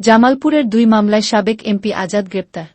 জামালপুরের দুই মামলায় সাবেক এমপি আজাদ গ্রেপ্তার।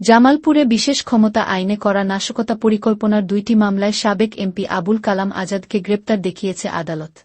জামালপুরে বিশেষ ক্ষমতা আইনে করা নাশকতা পরিকল্পনার দুইটি মামলায় সাবেক এমপি আবুল কালাম আজাদকে গ্রেপ্তার দেখিয়েছে আদালত।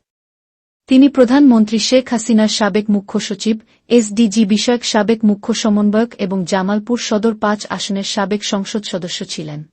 তিনি প্রধানমন্ত্রী শেখ হাসিনার সাবেক মুখ্য সচিব, এসডিজি বিষয়ক সাবেক মুখ্য সমন্বয়ক এবং জামালপুর সদর পাঁচ আসনের সাবেক সংসদ সদস্য ছিলেন।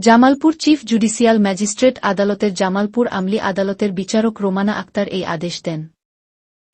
জামালপুর চিফ জুডিশিয়াল ম্যাজিস্ট্রেট আদালতের জামালপুর আমলি আদালতের বিচারক রোমানা আক্তার এই আদেশ দেন।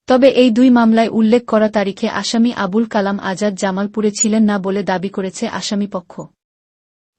তবে এই দুই মামলায় উল্লেখ করা তারিখে আসামি আবুল কালাম আজাদ জামালপুরে ছিলেন না বলে দাবি করেছে আসামি পক্ষ।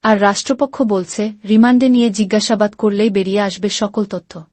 আর রাষ্ট্রপক্ষ বলছে রিমান্ডে নিয়ে জিজ্ঞাসাবাদ করলেই বেরিয়ে আসবে সকল তথ্য।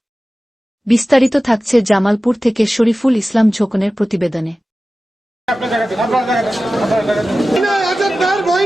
বিস্তারিত থাকছে জামালপুর থেকে শরীফুল ইসলাম ঝোকনের প্রতিবেদনে।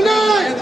নাই।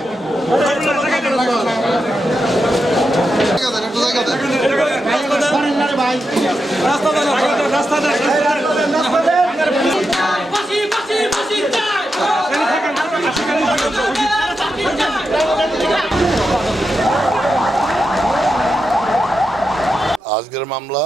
আজকের মামলা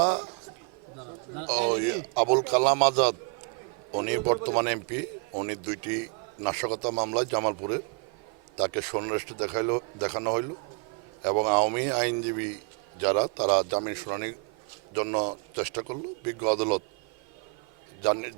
ওই আবুল কালাম আজাদ। উনি বর্তমান এমপি, উনি দুইটি নাশকতা মামলায় জামালপুরে তাকে সন্ন্যাসটি দেখাইলো, দেখানো হইল। এবং আওয়ামী আইনজীবী যারা, তারা জামিন শুনানির জন্য চেষ্টা করল। বিজ্ঞ আদালত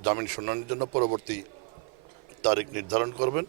জামিন শুনানির জন্য পরবর্তী তারিখ নির্ধারণ করবেন।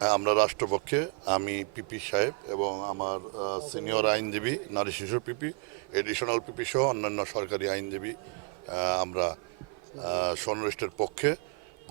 হ্যাঁ, আমরা রাষ্ট্রপক্ষে আমি পিপি সাহেব এবং আমার সিনিয়র আইনজীবী নারী শিশু পিপি এডিশনাল পিপি সহ অন্যান্য সরকারি আইনজীবী আমরা সনরেস্টের পক্ষে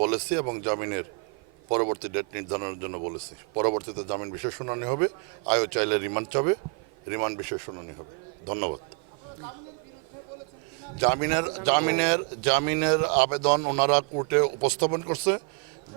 বলেছি এবং জামিনের পরবর্তী ডেট নির্ধারণের জন্য বলেছি। পরবর্তীতে জামিন বিশেষ শুনানি হবে। আয়ও চাইলে রিমান্ড চাবে। রিমান্ড বিশেষ শুনানি হবে। ধন্যবাদ। জামিনের জামিনের জামিনের আবেদন ওনারা কোর্টে উপস্থাপন করছে।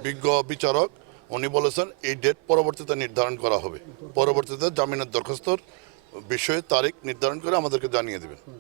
বিজ্ঞ বিচারক উনি বলেছেন এই ডেট পরবর্তীতে নির্ধারণ করা হবে। পরবর্তীতে জামিনের দরখাস্তর বিষয়ে তারিখ নির্ধারণ করে আমাদেরকে জানিয়ে দেবেন।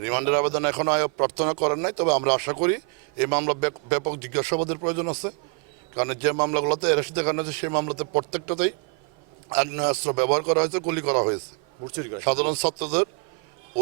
রিমান্ডের আবেদন এখনও আয়োগ প্রার্থনা করেন নাই তবে আমরা আশা করি এই মামলা ব্যাপ- ব্যাপক জিজ্ঞাসাবাদের প্রয়োজন আছে। কারণ যে মামলাগুলোতে এরাশি দেখানো হয়েছে সেই মামলাতে প্রত্যেকটাতেই আগ্নেয়াস্ত্র ব্যবহার করা হয়েছে গুলি করা হয়েছে। সাধারণ ছাত্রদের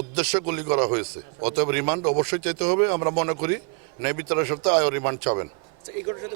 উদ্দেশ্যে গুলি করা হয়েছে। অতএব রিমান্ড অবশ্যই চাইতে হবে। আমরা মনে করি ন্যায় বিচারের সাথে আয়ও রিমান্ড চাবেন।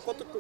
কতটুকু?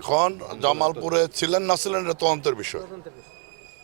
এখন জামালপুরে ছিলেন না ছিলেন এটা তদন্তের বিষয়।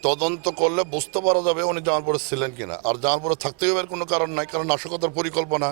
তদন্ত করলে বুঝতে পারা যাবে উনি জামালপুরে ছিলেন কিনা। আর জামালপুরে থাকতে হবে কোনো কারণ নাই কারণ নাশকতার পরিকল্পনা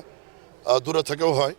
দূরে থেকেও হয়।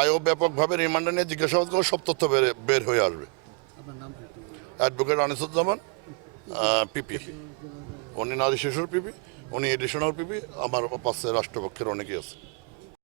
আয়ও ব্যাপকভাবে রিমান্ডে নিয়ে জিজ্ঞাসাবাদ করে সব তথ্য বের বের হয়ে আসবে। অ্যাডভোকেট আনিসুজ্জামান। পিপি। উনি নারী শিশুর পিপি উনি এডিশনাল পিপি আমার পাশে রাষ্ট্রপক্ষের অনেকেই আছে।